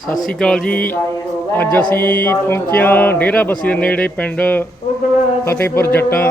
ਸਤਿ ਸ਼੍ਰੀ ਅਕਾਲ ਜੀ। ਅੱਜ ਅਸੀਂ ਪਹੁੰਚੇ ਹਾਂ ਡੇਰਾ ਬੱਸੀ ਦੇ ਨੇੜੇ ਪਿੰਡ ਫਤਿਹਪੁਰ ਜੱਟਾਂ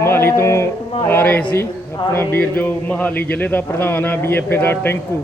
ਮਹਾਲੀ ਤੋਂ ਆ ਰਹੇ ਸੀ। ਆਪਣਾ ਵੀਰ ਜੋ ਮਹਾਲੀ ਜ਼ਿਲ੍ਹੇ ਦਾ ਪ੍ਰਧਾਨ ਆ ਬੀਐਫਏ ਦਾ ਟੈਂਕੂ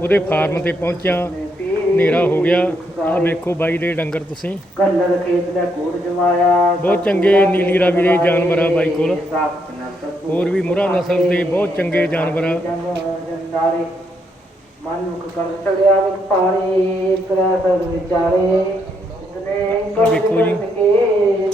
ਉਹਦੇ ਫਾਰਮ ਤੇ ਪਹੁੰਚਿਆ। ਹਨੇਰਾ ਹੋ ਗਿਆ। ਆ ਵੇਖੋ ਬਾਈ ਦੇ ਡੰਗਰ ਤੁਸੀਂ। ਕੰਨੜ ਖੇਤ ਦਾ ਕੋਟ ਜਮਾਇਆ। ਬਹੁਤ ਚੰਗੇ ਨੀਲੀ ਰਾਵੀ ਦੇ ਜਾਨਵਰ ਆ ਬਾਈ ਕੋਲ। ਹੋਰ ਵੀ ਮੁਰਾ ਨਸਲ ਦੇ ਬਹੁਤ ਚੰਗੇ ਜਾਨਵਰ ਆ। ਮਨੁੱਖ ਕਰ ਚੜਿਆ ਵਿਖ ਪਾਰੇ ਕਰਾ ਸਰ ਵਿਚਾਰੇ ਇਤਨੇ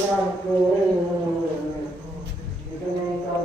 ਨਾਨਕ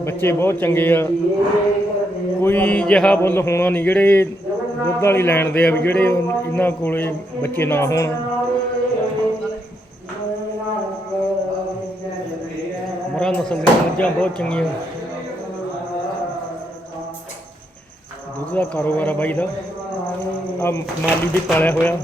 ਬੱਚੇ ਬਹੁਤ ਚੰਗੇ ਆ। ਕੋਈ ਜਿਹਾ ਬੁੱਲ ਹੋਣਾ ਨਹੀਂ ਜਿਹੜੇ ਦੁੱਧ ਵਾਲੀ ਲੈਣ ਦੇ ਆ ਵੀ ਜਿਹੜੇ ਇਹਨਾਂ ਕੋਲੇ ਬੱਚੇ ਨਾ ਹੋਣ। ਮਰਾ ਨਸਲ ਦੀਆਂ ਮੱਝਾਂ ਬਹੁਤ ਚੰਗੀਆਂ। ਦੁੱਧ ਦਾ ਕਾਰੋਬਾਰ ਆ ਬਾਈ ਦਾ। ਆ ਮਾਲੀ ਵੀ ਪਾਲਿਆ ਹੋਇਆ।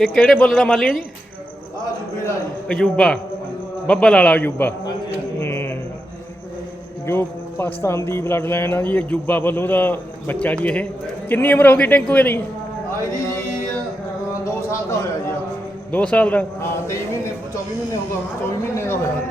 ਇਹ ਕਿਹੜੇ ਬੁੱਲ ਦਾ ਮਾਲੀ ਹੈ ਜੀ? ਅਜੂਬਾ ਬੱਬਲ ਵਾਲਾ ਅਜੂਬਾ। ਜੋ ਪਾਕਿਸਤਾਨ ਦੀ ਬਲੱਡ ਲਾਈਨ ਆ ਜੀ ਅਜੂਬਾ ਵੱਲ ਉਹਦਾ ਬੱਚਾ ਜੀ ਇਹ। ਕਿੰਨੀ ਉਮਰ ਹੋ ਗਈ ਟੈਂਕੂ ਇਹਦੀ? ਦੀ ਜੀ 2 ਸਾਲ ਦਾ ਹੋਇਆ ਜੀ 2 ਸਾਲ ਦਾ? ਹਾਂ 23 ਮਹੀਨੇ 24 ਮਹੀਨੇ ਹੋ ਗਏ 24 ਮਹੀਨੇ ਦਾ ਹੋਇਆ।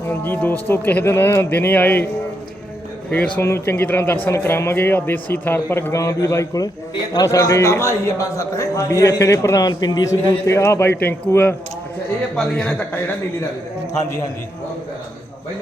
ਹਾਂਜੀ ਦੋਸਤੋ ਕਿਸੇ ਦਿਨ ਦਿਨੇ ਆਏ। ਫੇਰ ਤੁਹਾਨੂੰ ਚੰਗੀ ਤਰ੍ਹਾਂ ਦਰਸ਼ਨ ਕਰਾਵਾਂਗੇ ਆ ਦੇਸੀ ਥਾਰ ਪਰ ਗਾਂ ਵੀ ਬਾਈ ਕੋਲ। ਆ ਸਾਡੇ ਬੀਐਫਏ ਦੇ ਪ੍ਰਧਾਨ ਪਿੰਡੀ ਸਿੱਧੂ ਤੇ ਆ ਬਾਈ ਟੈਂਕੂ ਆ। ਇਹ ਪਾਲੀਆਂ ਦਾ ਕੱਟਾ ਜਿਹੜਾ ਨੀਲੀ ਰਾਵੀ ਦਾ ਹਾਂਜੀ ਹਾਂਜੀ। ਬਾਈ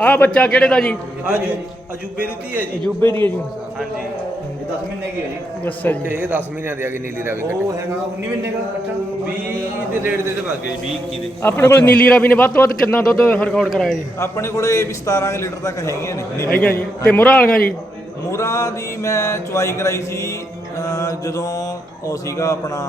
ਆ ਬੱਚਾ ਕਿਹੜੇ ਦਾ ਜੀ? ਅਜੂ ਅਜੂਬੇ ਦੀ ਧੀ ਹੈ ਜੀ। ਅਜੂਬੇ ਦੀ ਹੈ ਜੀ। ਹਾਂਜੀ। ਇਹ 10 ਮਹੀਨੇ ਦੀ ਹੈ ਜੀ। ਦੱਸਿਆ ਜੀ। ਇਹ 10 ਮਹੀਨਿਆਂ ਦੀ ਆ ਗਈ ਨੀਲੀ ਰਾਵੀ ਉਹ ਹੈਗਾ 19 ਮਹੀਨੇ ਦਾ ਕੱਟਾ 20 ਦੇ ਨੇੜੇ ਦੇ ਵਗ ਗਏ 20 21 ਦੇ। ਆਪਣੇ ਕੋਲ ਨੀਲੀ ਰਾਵੀ ਨੇ ਵੱਧ ਤੋਂ ਵੱਧ ਕਿੰਨਾ ਦੁੱਧ ਰਿਕਾਰਡ ਕਰਾਇਆ ਜੀ? ਆਪਣੇ ਕੋਲੇ ਵੀ 17 ਲੀਟਰ ਤੱਕ ਹੈਗੀਆਂ ਨੇ। ਹੈਗਾ ਜੀ। ਤੇ ਮੁਰਾ ਵਾਲੀਆਂ ਜੀ? ਮੋਰਾ ਦੀ ਮੈਂ ਚੁਆਈ ਕਰਾਈ ਸੀ ਜਦੋਂ ਉਹ ਸੀਗਾ ਆਪਣਾ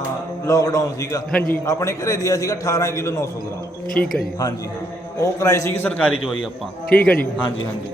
ਲੋਕਡਾਊਨ ਸੀਗਾ। ਹਾਂਜੀ। ਆਪਣੇ ਘਰੇ ਦਿਆ ਸੀਗਾ 18 ਕਿਲੋ 900 ਗ੍ਰਾਮ। ਠੀਕ ਹੈ ਜੀ। ਹਾਂਜੀ। ਉਹ ਕਰਾਈ ਸੀਗੀ ਸਰਕਾਰੀ ਚੁਆਈ ਆਪਾਂ। ਠੀਕ ਹੈ ਜੀ। ਹਾਂਜੀ ਹਾਂਜੀ।